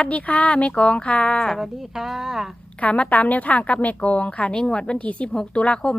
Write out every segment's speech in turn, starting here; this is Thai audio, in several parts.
สวัสดีค่ะแม่กองค่ะ สวัสดีค่ะ ค่ะมาตามแนวทางกับแม่กองค่ะ ในงวดวันที่ 16 ตุลาคม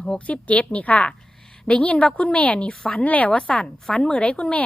2567 นี่ค่ะ ได้ยินว่าคุณแม่นี่ฝันแล้วว่าสั่นฝันมือไรคุณแม่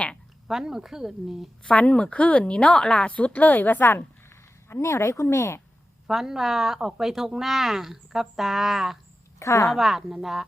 วันเมื่อคืนนี่ฝันมือคืนนี่เนาะล่าสุดเลยว่าสั่นฝันแนวไรคุณแม่ฝันว่าออกไปทงหน้ากับตาค่ะหัวบาดนั่นนะ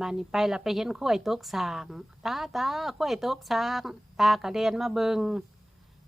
มานี่ไปแล้วไปเห็นข้อยตกสาง ตาตาข้อยตกสาง ตากระเด็นมาเบิง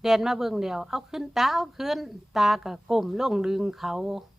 เดนมาเบิงเดียว เอาขึ้นตาเอาขึ้น ตากระกลมลงดึงเขา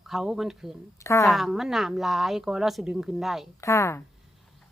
เขามันขึ้นค่ะสางมันหนามหลายก็เราสิดึงขึ้นได้ ค่ะ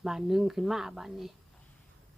บานนึงขึ้นมาบานนี้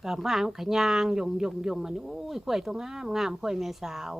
กับมามันขยางยงยงยงมันอุ้ยข้อยตัวงามงามข้อยแม่สาว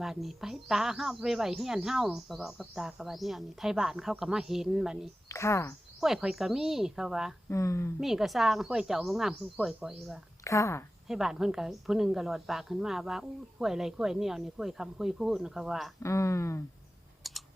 บานนี้ ไปตาเฮาไปไหวเฮียนเฮาก็บอกกับตากับบ้านเนี่ยนี่ไทยบ้านเขาก็มาเห็นบานนี้ค่ะข้อยข่อยก็มีเขาว่าอืม มีก็สร้างข้อยเจ้าบ่งามคือข้อยข่อยว่า ค่ะ ไทยบ้านเพิ่นก็ผู้หนึงก็หลอดปากขึ้นมาว่าอู้ข้อยอะไรข้อยเนี่ยวนี่ข้อยคำข้อยพูดเขาว่าอืม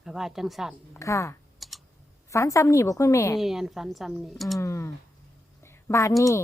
ก็ว่าจังสั่นค่ะ ฝันซ้ำนี่บอกคุณแม่ แม่นฝันจำนี่อืม บาดนี้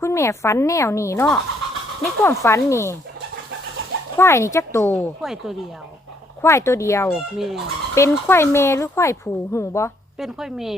คุณแม่ฝันแนวนี่เนาะในความฝันนี่ ควายนี่จักโตวข้อยตัวเดียวควายตัวเดียว แม่นเป็นควายแม่หรือควายผูหูบ่ เป็นข้อยแม่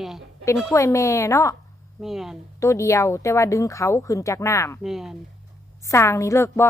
เป็นควายแม่เนาะ แม่นตัวเดียว แต่ว่าดึงเขาขึ้นจากน้แม่นำ สร้างนี่เลิกบ่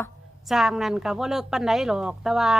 สร้างนั่นก็บ่เลิกปานใดหรอก แต่ว่า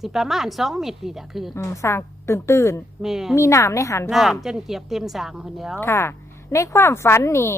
สิประมาณ2เมตรนี่แหละคืออืมสร้างตื่นตื่นแม่ๆมีน้ำในหันพร้อมน้ำจนเกียบเต็มสางคนเดียวค่ะ ในความฝันนี่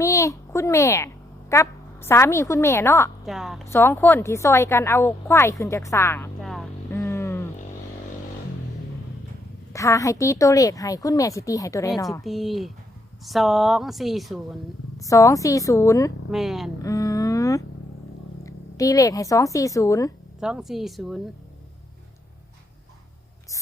มีคุณแม่กับสามีคุณแม่เนาะจ้าสองคนที่ซอยกันเอาควายขึ้นจากสร้าง จ้าอืมถ้าให้ตีตัวเลขให้คุณแม่สิตีให้ตัวใดแม่เนาะสิตีสองสี่ศูนย์สองสี่ศูนย์แม่นอืม ตีเลขให้สองสี่ศูนย์สองสี่ศูนย์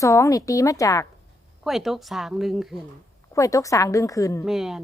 สองนี่ตีมาจากข้อยตกสางดึงขึ้นขวยตกสางดึงขึ้น แม่น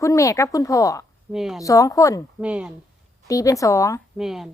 คุณแม่กับคุณพ่อแม่นสองคน แม่นตีเป็นสองแม่น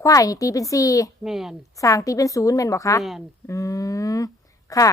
ควายนี่ตีเป็นสี่แม่นสางตีเป็นศูนย์เป็นบอกคะแม่นอืมค่ะ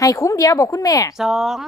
ให้คุ้มเดียวบอกคุณแม่สอง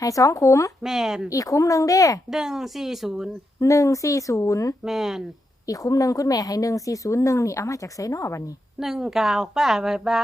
ให้สองคุ้ม แม่นอีกคุ้มหนึ่งเด้ดึงสี่ศูนย์หนึ่งสี่ศูนย์แม่น อีกคุ้มหนึ่งคุณแม่ให้หนึ่งสี่ศูนย์หนึ่งนี่เอามาจากไซนอวันนี้ หนึ่งกาวป้าไปบ้า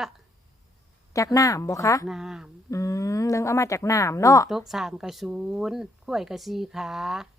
จากน้ำบอกคะน้อืมหนึ่งเอามาจากน้ำำเนาะตกสางกระศูนย์ข้อยกระสีขา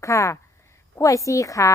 ค่ะกล้วยสี่ขา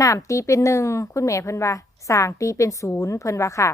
น้ำตีเป็นหนึ่งคุณแม่เพิ่นว่าสร้างตีเป็นศูนย์เพิ่นว่าค่ะ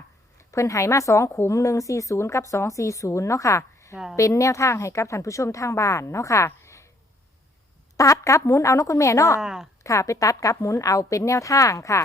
เพิ่นใหายมาสองขุมหนึ่งสี่ศูนย์กับสองสี่ศูนย์เนาะค่ะจ้าเป็นแนวทางให้กับท่านผู้ชมทางบ้านเนาะค่ะ ตัดกับหมุนเอาเนาะคุณแม่เนาะ จ้ ค่ะ ไปตัดกับหมุนเอาเป็นแนวทางค่ะ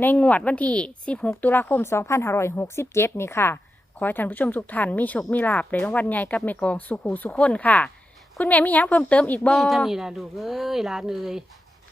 ในงวดวันที่ 16 ตุลาคม 2567 นี่ค่ะ ขอให้ท่านผู้ชมทุกท่านมีโชคมีลาภในรางวัลใหญ่กับแม่กองสุขหูสุขคนค่ะ คุณแม่มีหยังเพิ่มเติมอีกบ่นี่เท่านี้นะลูกเอ้ยหลานเอ้ย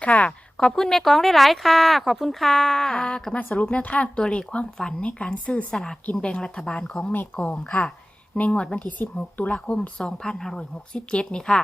ค่ะ ขอบคุณแม่กองได้หลายๆค่ะ ขอบคุณค่ะค่ะก็มาสรุปแนวทางตัวเลขความฝันในการซื้อสลากกินแบ่งรัฐบาลของแม่กองค่ะ ในงวดวันที่ 16 ตุลาคม 2567 นี่ค่ะ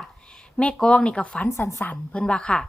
แม่กองนี่ก็ฝันสันๆ เพิ่นว่าค่ะ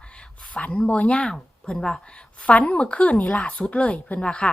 ฝันบ่ยาวเพิ่นว่า ฝันเมื่อคืนนี่ล่าสุดเลย เพิ่นว่าค่ะ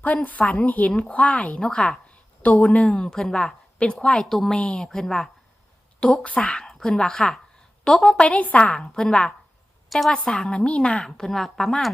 เพิ่นฝันเห็นควายเนาะค่ะ ตัวหนึ่งเพิ่นว่า เป็นควายตัวแม่เพิ่นว่าตกสางเพิ่นว่าค่ะตกลงไปในสางเพิ่นว่าแต่ว่าสางน่ะมีน้ำเพิ่นว่าประมาณ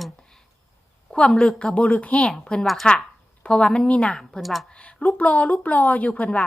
ความลึกกับบ่ลึกแห้งเพิ่นว่าค่ะ เพราะว่ามันมีน้ำเพิ่นว่ารูปรอรูปรออยู่เพิ่นว่า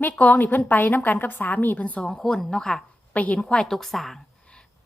แม่กองนี่เพิ่นไปน้กันกับสามีเพิ่นสองคนเนาะค่ะ ไปเห็นควายตกสาง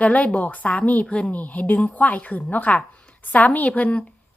ก็เลยบอกสามีเพิ่นนี่ให้ดึงควายขึ้นเนาะค่ะ สามีเพิ่น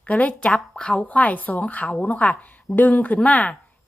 ก็เลยจับเขาควายสองเขาเนาะค่ะ ดึงขึ้นมา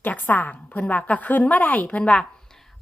จากสางเพิ่นว่าก็ขึ้นมาได้เพิ่นว่า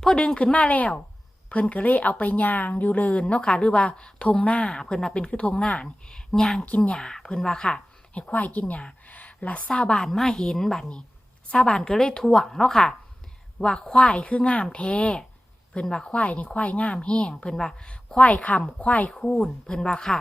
พอดึงขึ้นมาแล้ว เพิ่นก็เลยเอาไปยางอยู่เลินเนาะค่ะ หรือว่าทงหน้าเพิ่นว่าเป็นคือทงหน้านยางกินหญ้าเพิ่นว่าค่ะ ให้ควายกินหญ้าแล้วซาบานมาเห็นบัดนี้ซาบานก็เลยถ่วงเนาะค่ะ ว่าควายคืองามแท้เพิ่นว่าควายนี่ควายงามแห้งเพิ่นว่าควายคำควายคูนเพิ่นว่าค่ะ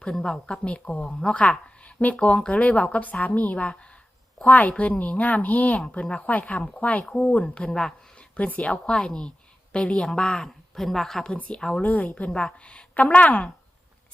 เพิ่นเว้ากับเมกองเนาะค่ะเมกองก็เลยเว้ากับสามีว่า ควายเพิ่นนี่งามแห้งเพิ่นว่าควายคำควายคูนเพิ่นว่า เพิ่นสิเอาควายนี่ ไปเลี้ยงบ้าน เพิ่นว่าค่ะ เพิ่นสิเอาเลย เพิ่นว่ากำลัง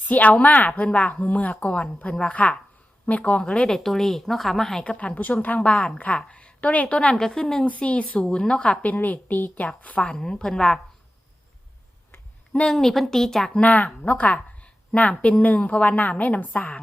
สิเอามาเพิ่นว่าหูเมื่อก่อนเพิ่นว่าค่ะแม่กองก็เลยได้ตัวเลขเนาะค่ะมาให้กับท่านผู้ชมทางบ้านค่ะ ตัวเลขตัวนั้นก็คือหนึ่งสี่ศูนย์เนาะค่ะ เป็นเลขตีจากฝันเพิ่นว่าหนึ่งนี่เพิ่นตีจากน้ำเนาะค่ะน้ำเป็นหนึ่งเพราะว่าน้ำในน้ำสาง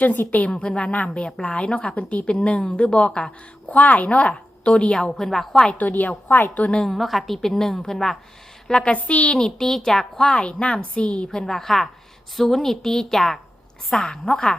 จนสิเต็มเพิ่นว่าน้ำแบบหลายเนาะค่ะเพิ่นตีเป็นหนึ่งหรือบอกอะควายเนาะตัวเดียวเพิ่นว่าควายตัวเดียว ควายตัวหนึ่งเนาะค่ะ ตีเป็นหนึ่งเพิ่นว่าแล้วก็ซีนี่ตีจากควายน้ำซีเพิ่นว่าค่ะศูนย์นี่ตีจากสางเนาะค่ะ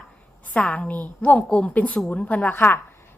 สางนี่วงกลมเป็นศูนย์เพิ่นว่าค่ะ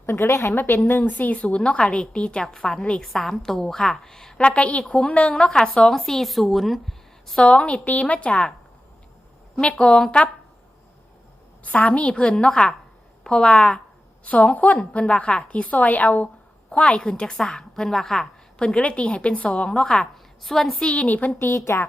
พิ่นก็เลยให้มาเป็นหนึ่งสี่ศูนย์เนาะค่ะเลขตีจากฝันเลขสามตัวค่ะ แล้วก็อีกคุ้มหนึ่งเนาะค่ะสองสี่ศูนย์สองนี่ตีมาจากแม่กองกับสามีเพิ่นเนาะค่ะ เพราะว่าสองคนเพิ่นว่าค่ะ ที่ซอยเอาควายขึ้นจากสางเพิ่นว่าค่ะ เพิ่นก็เลยตีให้เป็นสองเนาะค่ะ ส่วนซีนี่เพิ่นตีจาก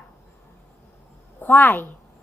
ควาย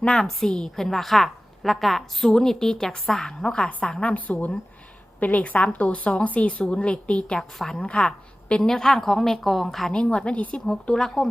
น้ำสี่เพิ่นว่าค่ะ แล้วก็ศูนย์นี่ตีจากสางเนาะค่ะสางน้ำศูนย์ เป็นเลขสามตัวสองสี่ศูนย์เลขตีจากฝันค่ะ เป็นแนวทางของแม่กองค่ะ ในงวดวันที่ 16 ตุลาคม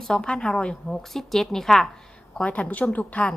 2567 นี่ค่ะ ขอให้ท่านผู้ชมทุกท่าน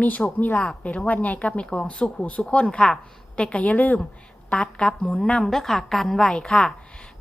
มีโชคมีลาภในรางวัลใหญ่กับแม่กองสุขหูสุขคนค่ะ แต่ก็อย่าลืม ตัดกับหมุนนำเด้อค่ะกันไว้ค่ะ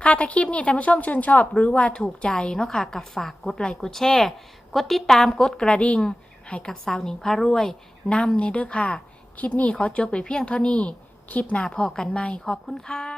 ค่ะถ้าคลิปนี้ท่านผู้ชมชื่นชอบหรือว่าถูกใจเนาะค่ะกับฝากกดไลค์กดแชร์กดติดตามกดกระดิ่งให้กับสาวหนิงพารวยนำในเด้อค่ะ คลิปนี้ขอจบไปเพียงเท่านี้ คลิปหน้าพอกันใหม่ขอบคุณค่ะ